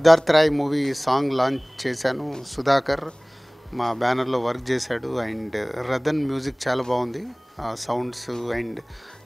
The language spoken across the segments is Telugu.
Siddharth Roy movie song launch చేశాను. సుధాకర్ మా బ్యానర్లో వర్క్ చేశాడు. అండ్ రదన్ మ్యూజిక్ చాలా బాగుంది. సౌండ్స్ అండ్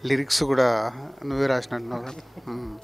లిరిక్స్ కూడా నువ్వే రాసినట్టున్నావు కదా.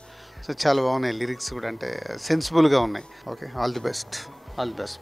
సో చాలా బాగున్నాయి లిరిక్స్ కూడా. అంటే సెన్సిబుల్గా ఉన్నాయి. Okay all the best. All the best.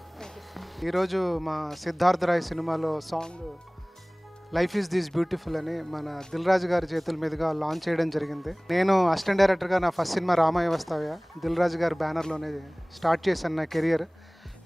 ఈరోజు మా సిద్ధార్థ రాయ్ సినిమాలో song life is this beautiful అని మన దిల్ రాజు గారి చేతుల మీదుగా లాంచ్ చేయడం జరిగింది. నేను అసిస్టెంట్ డైరెక్టర్గా నా ఫస్ట్ సినిమా రామయ్య వస్తావ్య దిల్ రాజు గారి బ్యానర్లోనే స్టార్ట్ చేశాను నా కెరియర్.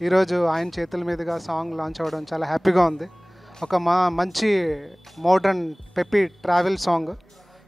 ఈరోజు ఆయన చేతుల మీదుగా సాంగ్ లాంచ్ అవ్వడం చాలా హ్యాపీగా ఉంది. ఒక మా మంచి మోడర్న్ పెప్పి ట్రావెల్ సాంగ్.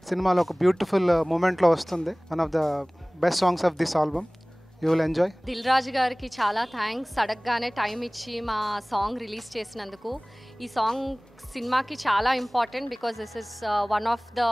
సినిమాలో ఒక బ్యూటిఫుల్ మూమెంట్లో వస్తుంది. One of the best songs of this album. You will enjoy Dil Raju గారికి చాలా థ్యాంక్స్ అడగగానే టైం ఇచ్చి మా సాంగ్ రిలీజ్ చేసినందుకు. ఈ సాంగ్ సినిమాకి చాలా important because this is one of the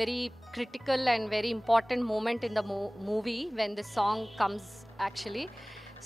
very critical and very important moment in the movie when this song comes actually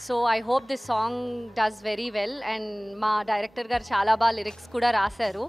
so I hope this song does very well and మా డైరెక్టర్ గారు చాలా బాగా లిరిక్స్ కూడా రాశారు.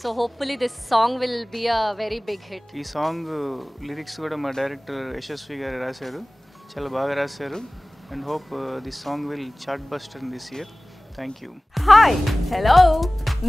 So hopefully this song will be a very big hit ఈ సాంగ్ లిరిక్స్ కూడా మా డైరెక్టర్ యశస్వి గారు రాశారు. చాలా బాగా రాశారు. And hope this song will chart buster in this year thank you hi hello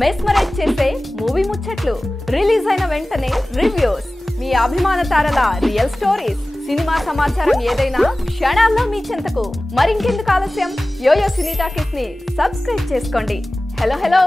mesmerise చేసే మూవీ ముచ్చట్లు. రిలీజ్ అయిన వెంటనే రివ్యూస్ మీ అభిమాన తారల రియల్ స్టోరీస్ సినిమా సమాచారం ఏదైనా క్షణాల్లో మీ చెంతకు. మరింకెందుకు ఆలస్యం? యోయో సినీ టాకీస్ని సబ్స్క్రైబ్ చేసుకోండి. హలో హలో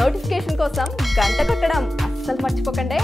నోటిఫికేషన్ కోసం గంట కొట్టడం అస్సలు మర్చిపోకండి.